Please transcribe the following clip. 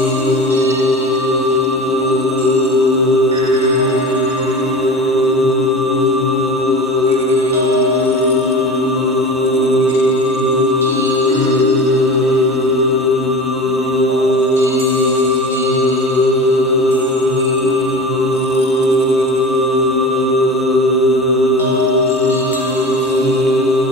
Ooh.